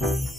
Bye.